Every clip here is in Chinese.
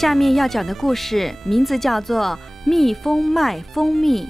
下面要讲的故事名字叫做《蜜蜂卖蜂蜜》。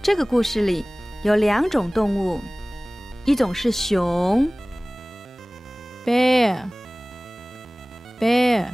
这个故事里有两种动物，一种是熊 bear bear，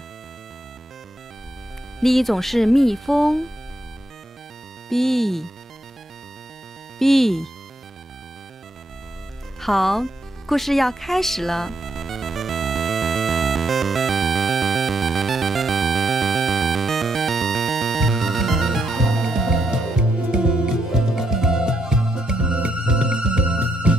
另一种是蜜蜂 bee bee。好，故事要开始了。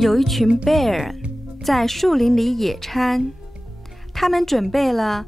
有一群 bear 在树林里野餐，他们准备了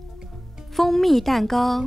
蜂蜜蛋糕、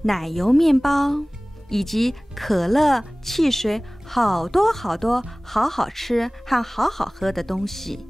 奶油面包以及可乐、汽水，好多好多好好吃和好好喝的东西。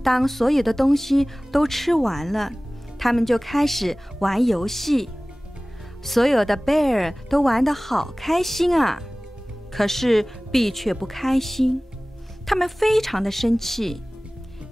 当所有的东西都吃完了，他们就开始玩游戏。所有的 bear 都玩得好开心啊，可是 B 却不开心。他们非常的生气，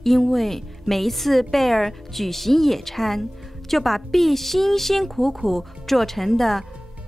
因为每一次贝尔举行野餐，就把 B 辛辛苦苦做成的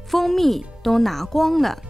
蜂蜜都拿光了。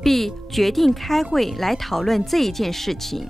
B 决定开会来讨论这一件事情。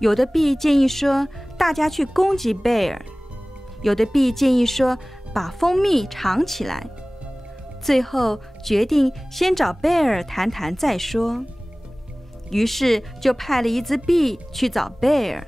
有的 B 建议说，大家去攻击贝尔。有的 B 建议说，把蜂蜜藏起来。最后决定先找贝尔谈谈再说。于是就派了一只 B 去找贝尔，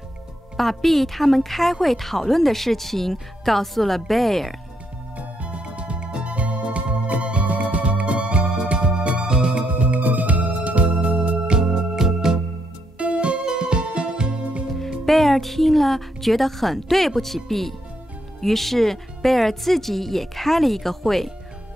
把 B 他们开会讨论的事情告诉了贝尔。贝尔听了，觉得很对不起 B。于是贝尔自己也开了一个会，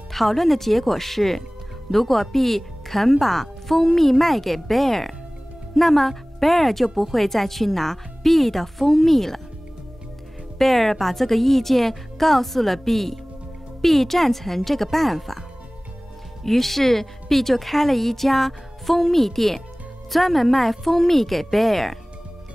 讨论的结果是：如果 B 肯把蜂蜜卖给贝尔，那么贝尔就不会再去拿 B 的蜂蜜了。贝尔把这个意见告诉了 B，B 赞成这个办法。于是 B 就开了一家蜂蜜店，专门卖蜂蜜给贝尔。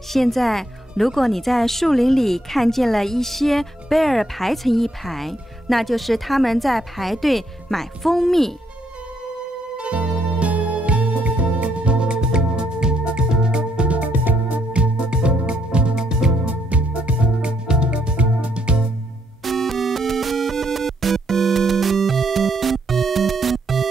现在。如果你在树林里看见了一些 bear 排成一排，那就是他们在排队买蜂蜜。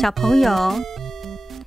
小朋友，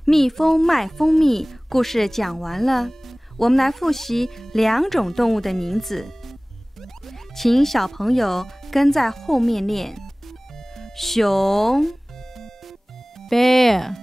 蜜蜂卖蜂蜜故事讲完了。我们来复习两种动物的名字，请小朋友跟在后面念：熊 （bear）、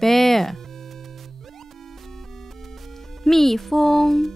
bear；蜜蜂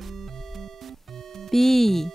，bee，bee。